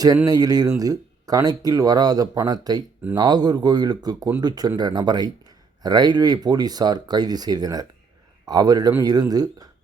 சென்னையிலிருந்து கணக்கில் வராத பணத்தை நாகர்கோயிலுக்கு கொண்டு சென்ற நபரை ரயில்வே போலீசார் கைது செய்தனர். அவரிடம் இருந்து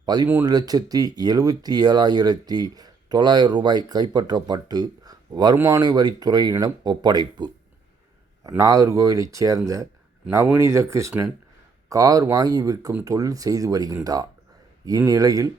பதிமூணு லட்சத்தி எழுபத்தி ஏழாயிரத்தி தொள்ளாயிரம் ரூபாய் கைப்பற்றப்பட்டு வருமான வரித்துறையினிடம் ஒப்படைப்பு. நாகர்கோவிலைச் சேர்ந்த நவநீத கிருஷ்ணன் கார் வாங்கி விற்கும் தொழில் செய்து வருகின்றார். இந்நிலையில்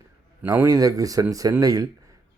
நவநீத கிருஷ்ணன் சென்னையில்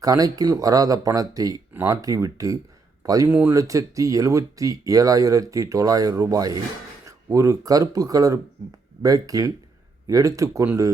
கணக்கில் வராத பணத்தை மாற்றிவிட்டு பதிமூணு லட்சத்தி எழுபத்தி ஏழாயிரத்தி தொள்ளாயிரம் ரூபாயை ஒரு கருப்பு கலர் பேக்கில் எடுத்துக்கொண்டு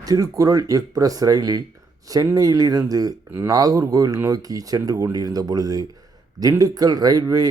திருக்குறள் எக்ஸ்பிரஸ் ரயிலில் சென்னையிலிருந்து நாகர்கோவில் நோக்கி சென்று கொண்டிருந்த பொழுது திண்டுக்கல் ரயில்வே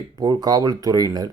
காவல்துறையினர்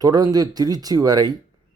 தொடர்ந்து திருச்சி வரை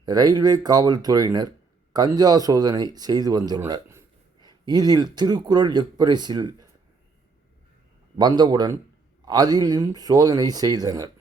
ரயில்வே காவல்துறையினர் கஞ்சா சோதனை செய்து வந்துள்ளனர். இதில் திருக்குறள் எக்ஸ்பிரஸில் வந்தவுடன் அதிலும் சோதனை செய்தனர்.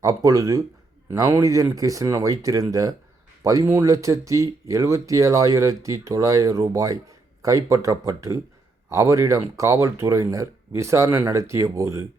அப்பொழுது நவநீத கிருஷ்ணன் வைத்திருந்த பதிமூணு லட்சத்தி எழுபத்தி ஏழாயிரத்தி தொள்ளாயிரம் ரூபாய் கைப்பற்றப்பட்டு அவரிடம் காவல்துறையினர் விசாரணை நடத்திய போது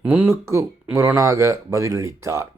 முன்னுக்கு முரணாக பதிலளித்தார்.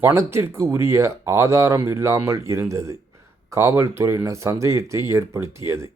பணத்திற்கு உரிய ஆதாரம் இல்லாமல் இருந்தது காவல்துறையினர் சந்தேகத்தை ஏற்படுத்தியது.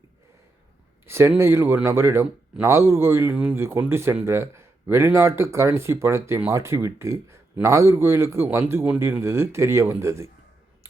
சென்னையில் ஒரு நபரிடம் நாகர்கோவிலிருந்து கொண்டு சென்ற வெளிநாட்டு கரன்சி பணத்தை மாற்றிவிட்டு நாகர்கோயிலுக்கு வந்து கொண்டிருந்தது தெரியவந்தது.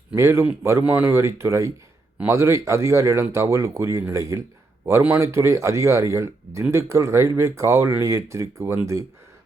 மேலும் வருமான வரித்துறை மதுரை அதிகாரிகளிடம் தகவல் கூறிய நிலையில் வருமானத்துறை அதிகாரிகள் திண்டுக்கல் ரயில்வே காவல் நிலையத்திற்கு வந்து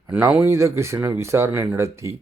நவநீத கிருஷ்ணன் விசாரணை நடத்தி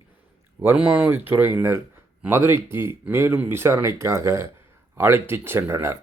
வருமானவரித்துறையினர் மதுரைக்கு மேலும் விசாரணைக்காக அழைத்துச் சென்றனர்.